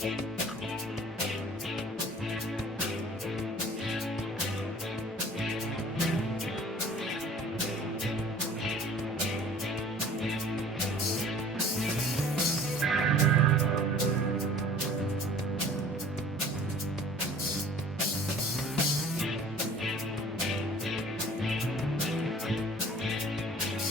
Bye.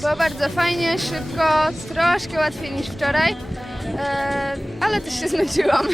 Było bardzo fajnie, szybko, troszkę łatwiej niż wczoraj, e, ale też się zmęczyłam.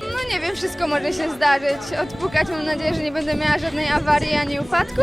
No nie wiem, wszystko może się zdarzyć. Odpukać mam nadzieję, że nie będę miała żadnej awarii ani upadku,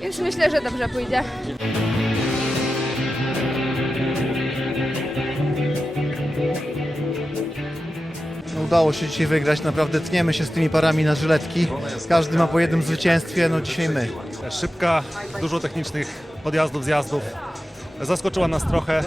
więc myślę, że dobrze pójdzie. No, Udało się dzisiaj wygrać, naprawdę tniemy się z tymi parami na żyletki. Każdy ma po jednym zwycięstwie, no dzisiaj my. Szybka, dużo technicznych podjazdów, zjazdów. Zaskoczyła nas trochę,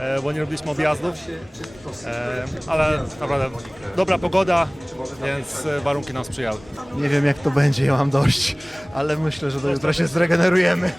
e, bo nie robiliśmy objazdów, e, ale naprawdę dobra pogoda, więc warunki nam sprzyjały. Nie wiem jak to będzie, ja mam dość, ale myślę, że do jutra się zregenerujemy.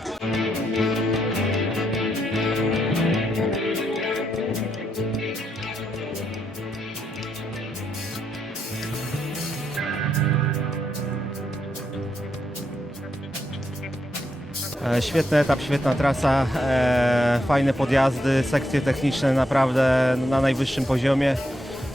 Świetny etap, świetna trasa, e, fajne podjazdy, sekcje techniczne naprawdę na najwyższym poziomie.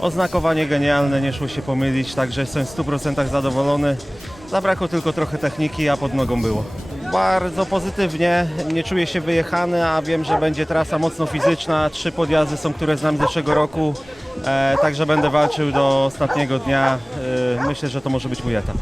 Oznakowanie genialne, nie szło się pomylić, także jestem w 100% zadowolony. Zabrakło tylko trochę techniki, a pod nogą było. Bardzo pozytywnie, nie czuję się wyjechany, a wiem, że będzie trasa mocno fizyczna. Trzy podjazdy są, które znam z zeszłego roku, e, także będę walczył do ostatniego dnia. E, myślę, że to może być mój etap.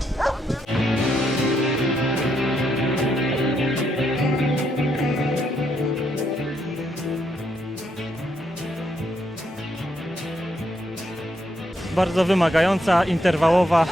Bardzo wymagająca, interwałowa.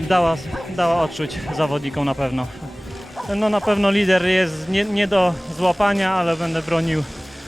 Dała, dała odczuć zawodnikom na pewno. No na pewno lider jest nie, nie do złapania, ale będę bronił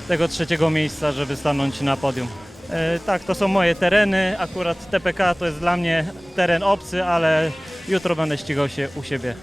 tego trzeciego miejsca, żeby stanąć na podium. E, tak, to są moje tereny. Akurat TPK to jest dla mnie teren obcy, ale jutro będę ścigał się u siebie.